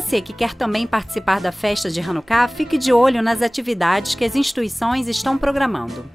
você que quer também participar da festa de Hanukkah, fique de olho nas atividades que as instituições estão programando.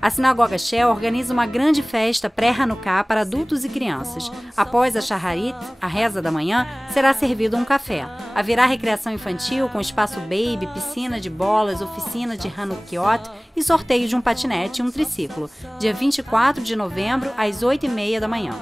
A Sinagoga Shell organiza uma grande festa pré-Hanukkah para adultos e crianças. Após a Shaharit, a reza da manhã, será servido um café. Haverá recreação infantil com espaço baby, piscina de bolas, oficina de Hanukkiot e sorteio de um patinete e um triciclo, dia 24 de novembro, às 8h30 da manhã.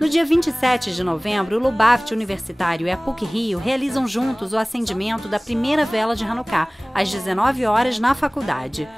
No dia 27 de novembro, o Lubaft Universitário e a PUC Rio realizam juntos o acendimento da primeira vela de Hanukkah, às 19 horas na faculdade.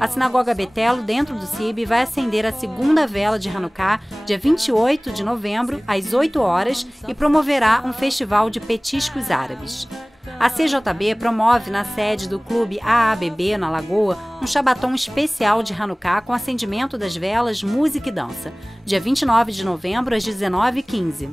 A Sinagoga Betelo, dentro do CIB, vai acender a segunda vela de Hanukkah, dia 28 de novembro, às 8 horas, e promoverá um festival de petiscos árabes. A CJB promove na sede do clube AABB, na Lagoa, um chabatom especial de Hanukkah com acendimento das velas, música e dança, dia 29 de novembro, às 19h15.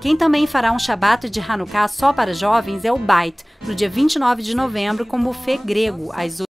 Quem também fará um shabat de Hanukkah só para jovens é o Bait, no dia 29 de novembro, com buffet grego, às